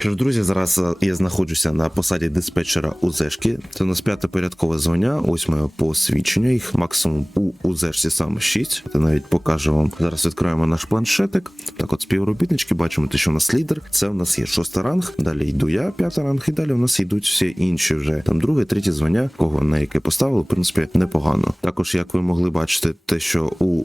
Що ж, друзі, зараз е, я знаходжуся на посаді диспетчера УЗшки. Це у нас п'яте порядкове звання. Ось моє посвідчення. Їх максимум у УЗшці саме 6. Я навіть покажу вам. Зараз відкриваємо наш планшетик. Так, от співробітнички, бачимо, те, що у нас лідер. Це у нас є шостий ранг. Далі йду я, п'ятий ранг, і далі у нас йдуть всі інші вже там друге, третє звання, кого на яке поставили, в принципі, непогано. Також, як ви могли бачити, те, що у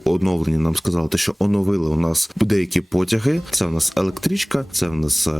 оновленні нам сказали, те, що оновили у нас деякі потяги. Це у нас електричка, це у нас е,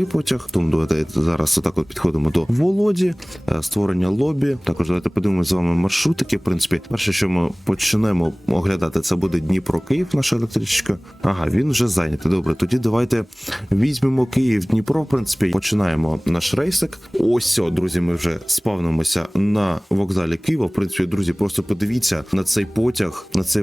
грузовий потяг. Тому зараз отак от підходимо до Володі, е, створення лобі. Також давайте подивимося з вами маршрутики. В принципі, перше, що ми почнемо оглядати, це буде Дніпро Київ, наша електричка. Ага, він вже зайнятий. Добре, тоді давайте візьмемо Київ Дніпро. В принципі, починаємо наш рейсик. Ось все, друзі, ми вже спавнимося на вокзалі Києва. В принципі, друзі, просто подивіться на цей потяг, на цей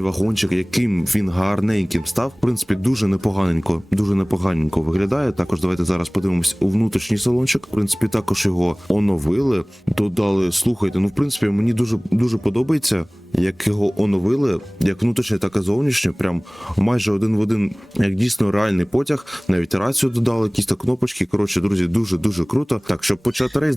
вагончик, яким він гарненьким став. В принципі, дуже непоганенько, дуже непоганенько виглядає. Також давайте зараз подивимось у внутрішній салончик. В принципі, також його оновили, додали. Слухайте, ну в принципі, мені дуже дуже подобається. Як його оновили, як внутрішнє, так і зовнішнє, прям майже один в один, як дійсно реальний потяг. Навіть рацію додали, якісь кнопочки. Коротше, друзі, дуже дуже круто. Так, щоб почати рейс,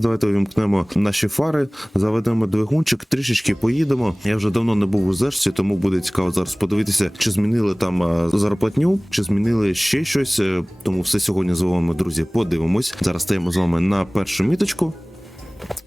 давайте увімкнемо наші фари, заведемо двигунчик, трішечки поїдемо. Я вже давно не був у зерці, тому буде цікаво зараз подивитися, чи змінили там е, зарплатню, чи змінили ще щось. Е, Тому все сьогодні з вами, друзі, подивимось. Зараз стаємо з вами на першу міточку.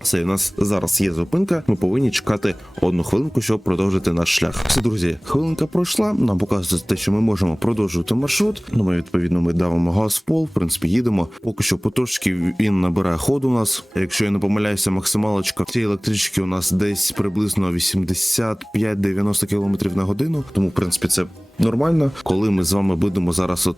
Все, у нас зараз є зупинка. Ми повинні чекати одну хвилинку, щоб продовжити наш шлях. Все, друзі, хвилинка пройшла. Нам показує те, що ми можемо продовжувати маршрут. Ну, ми відповідно ми давимо газ в пол. В принципі, їдемо. Поки що потрошки він набирає ходу у нас. Якщо я не помиляюся, максималочка цієї електрички у нас десь приблизно 85-90 км на годину. Тому, в принципі, це нормально. Коли ми з вами будемо зараз от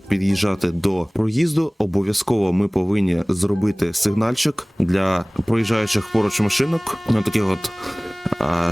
під'їжджати до проїзду, обов'язково ми повинні зробити сигнальчик для проїжджаючих поруч машинок на таких от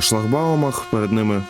шлагбаумах перед ними.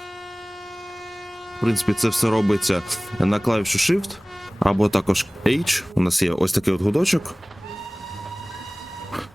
В принципі, це все робиться на клавішу Shift або також H. У нас є ось такий от гудочок.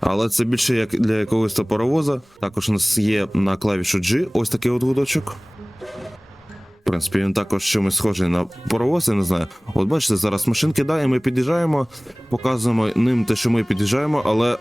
Але це більше як для якогось паровоза. Також у нас є на клавішу G ось такий от гудочок. Принципі, він також чимось схожий на паровоз, я не знаю. От бачите, зараз машинки кидає, ми під'їжджаємо, показуємо ним те, що ми під'їжджаємо, але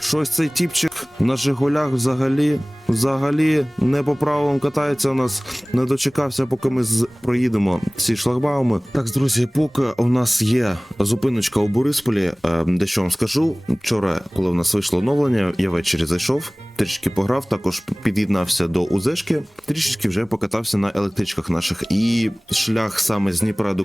щось цей тіпчик на Жигулях взагалі, взагалі не по правилам катається у нас, не дочекався, поки ми проїдемо ці шлагбауми. Так, друзі, поки у нас є зупиночка у Борисполі, е, дещо вам скажу. Вчора, коли у нас вийшло оновлення, я ввечері зайшов, трішки пограв, також під'єднався до УЗшки, трішечки вже покатався на електричках наших. І шлях саме з Дніпра до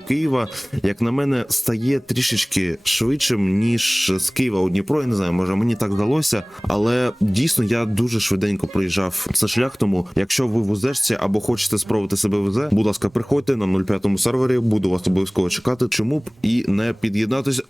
Києва, як на мене, стає трішечки швидшим, ніж з Києва у Дніпро. Я не знаю, може мені так здалося, але дійсно я дуже швиденько проїжджав цей шлях. Тому, якщо ви в УЗшці або хочете спробувати себе в УЗ, будь ласка, приходьте на 05 сервері, буду вас обов'язково чекати. Чому б і не під'єднатися?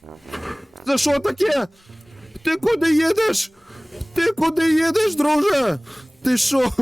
Це що таке? Ти куди їдеш? Ти куди їдеш, друже? Ти що?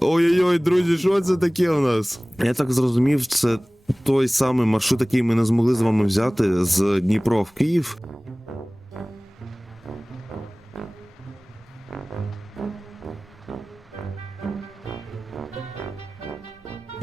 Ой-ой-ой, друзі, що це таке у нас? Я так зрозумів, це той самий маршрут, який ми не змогли з вами взяти з Дніпро в Київ.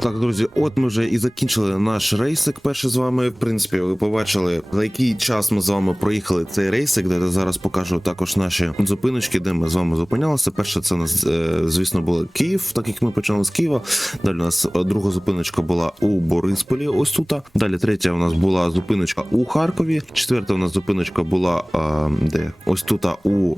Так, друзі, от ми вже і закінчили наш рейсик. Перший з вами. В принципі, ви побачили, за який час ми з вами проїхали цей рейсик, де я зараз покажу також наші зупиночки, де ми з вами зупинялися. Перше, це нас, е, звісно, було Київ, так як ми почали з Києва. Далі у нас е, друга зупиночка була у Борисполі. Ось тут. Далі третя у нас була зупиночка у Харкові. Четверта у нас зупиночка була е, де ось тут у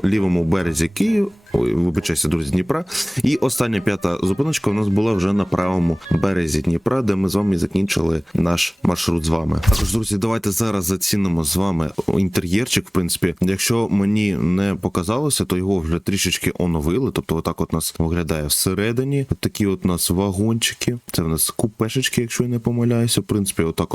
лівому березі Київ. Ой, вибачайся, друзі, Дніпра. І остання п'ята зупиночка у нас була вже на правому березі Дніпра, де ми з вами закінчили наш маршрут з вами. Також, друзі, давайте зараз зацінимо з вами інтер'єрчик. В принципі, якщо мені не показалося, то його вже трішечки оновили. Тобто, отак от нас виглядає всередині. От такі от у нас вагончики. Це в нас купешечки, якщо я не помиляюся. В принципі, отак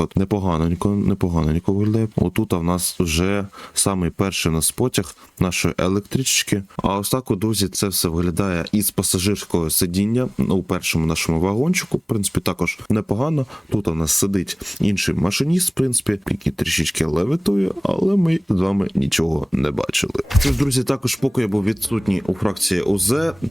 от непоганенько, непоганенько виглядає. Отут в нас вже самий перший у нас потяг нашої електрички. А ось так от друзі, це все виглядає із пасажирського сидіння у першому нашому вагончику. В принципі, також непогано. Тут у нас сидить інший машиніст, в принципі, який трішечки левитує, але ми з вами нічого не бачили. Це друзі, також поки я був відсутній у фракції УЗ,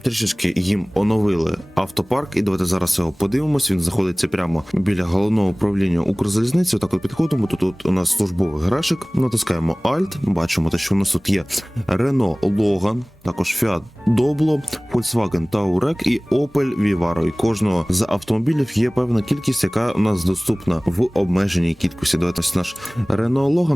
трішечки їм оновили автопарк, і давайте зараз його подивимось. Він знаходиться прямо біля головного управління Укрзалізниці. Отак от підходимо. Тут, тут у нас службовий грашик. Натискаємо Alt. Бачимо, те, що у нас тут є Renault Logan, також Fiat Doblo, Volkswagen Touareg і Opel Vivaro. І кожного з автомобілів є певна кількість, яка у нас доступна в обмеженій кількості. Давайте наш Renault Logan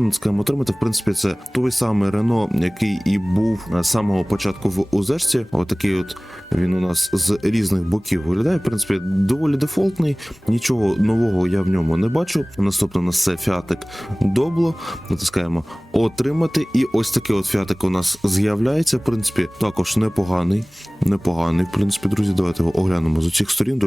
натискаємо отримати. В принципі, це той самий Renault, який і був з самого початку в УЗЕшці. Отакий от він у нас з різних боків виглядає. В принципі, доволі дефолтний. Нічого нового я в ньому не бачу. Наступне у нас це фіатик Добло. Натискаємо отримати. І ось такий от фіатик у нас з'являється. В принципі, також непоганий. Непоганий. В принципі, друзі, давайте його оглянемо з усіх сторін. До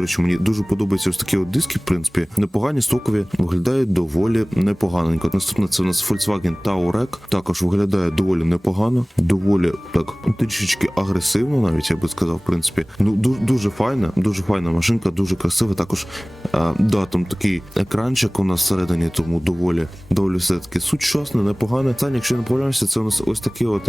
речі, мені дуже подобаються ось такі от диски. В принципі, непогані, стокові, виглядають доволі непоганенько. Наступне це у нас Volkswagen Touareg. Також виглядає доволі непогано, доволі так трішечки агресивно, навіть я би сказав, в принципі. Ну дуже, дуже файна, дуже файна машинка, дуже красива. Також а, да, там такий екранчик у нас всередині, тому доволі доволі все таки сучасне, непогане. Це, якщо не помиляюся, це у нас ось такий от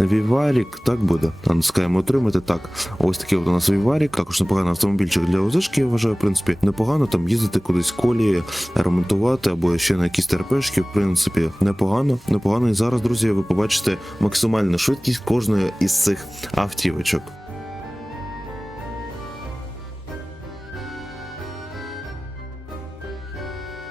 Віварік, так буде. Натискаємо отримати. Так, ось такий от у нас Віварік. Також непоганий автомобільчик для ОЗшки, я вважаю, в принципі, непогано там їздити кудись колії, ремонтувати або ще на якісь терпешки. в принципі, непогано. Непогано. І зараз, друзі, ви побачите максимальну швидкість кожної із цих автівочок.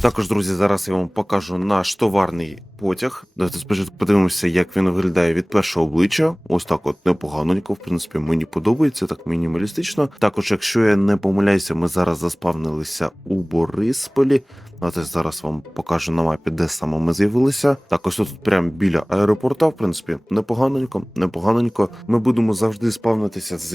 Також, друзі, зараз я вам покажу наш товарний потяг. Давайте спочатку подивимося, як він виглядає від першого обличчя. Ось так, от непоганенько. В принципі, мені подобається, так мінімалістично. Також, якщо я не помиляюся, ми зараз заспавнилися у Борисполі. Давайте зараз вам покажу на мапі, де саме ми з'явилися. Так, ось тут прямо біля аеропорта, в принципі, непоганенько, непоганенько. Ми будемо завжди спавнитися з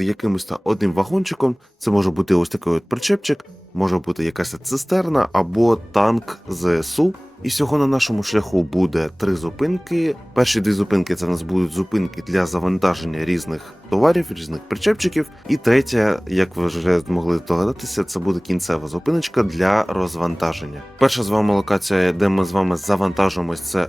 якимось та одним вагончиком. Це може бути ось такий от причепчик, може бути якась цистерна або танк ЗСУ. І всього на нашому шляху буде три зупинки. Перші дві зупинки це в нас будуть зупинки для завантаження різних товарів, різних причепчиків. І третя, як ви вже змогли здогадатися, це буде кінцева зупиночка для розвантаження. Перша з вами локація, де ми з вами завантажуємось, це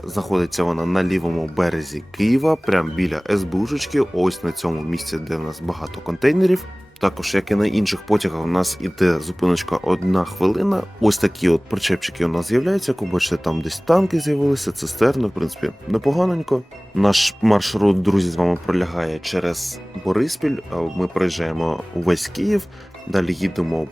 знаходиться вона на лівому березі Києва, прямо біля СБУшечки. Ось на цьому місці, де в нас багато контейнерів. Також, як і на інших потягах, у нас іде зупиночка одна хвилина. Ось такі от причепчики у нас з'являються. Як ви бачите, там десь танки з'явилися, цистерни, в принципі, непоганенько. Наш маршрут, друзі, з вами пролягає через Бориспіль. Ми проїжджаємо увесь Київ. Далі їдемо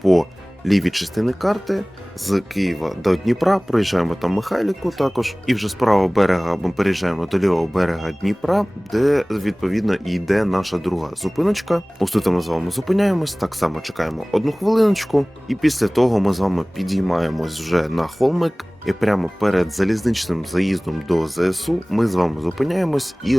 по лівій частини карти з Києва до Дніпра. Проїжджаємо там Михайлівку також. І вже з правого берега ми переїжджаємо до лівого берега Дніпра, де відповідно і йде наша друга зупиночка. Ось тут ми з вами зупиняємось, так само чекаємо одну хвилиночку, і після того ми з вами підіймаємось вже на холмик. І прямо перед залізничним заїздом до ЗСУ ми з вами зупиняємось і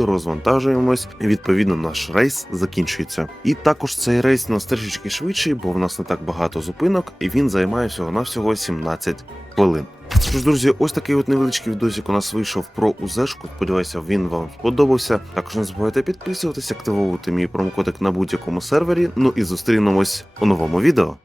розвантажуємось. Відповідно наш рейс закінчується. І також цей рейс нас трішечки швидший, бо в нас не так багато зупинок, і він займає всього навсього 17 хвилин. Тож, друзі, ось такий от невеличкий відосик у нас вийшов про УЗшку. Сподіваюся, він вам сподобався. Також не забувайте підписуватися, активовувати мій промокодик на будь-якому сервері. Ну і зустрінемось у новому відео.